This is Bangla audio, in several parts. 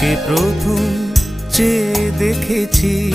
কে প্রথম চেয়ে দেখেছি।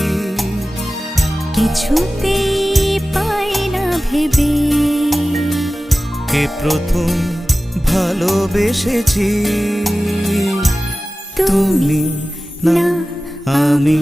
কিছুতেই পাই না ভেবে। কে প্রথম ভালোবেসেছি। তুমি না আমি।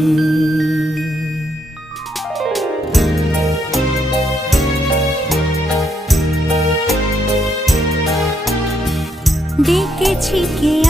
ডেকেছি কে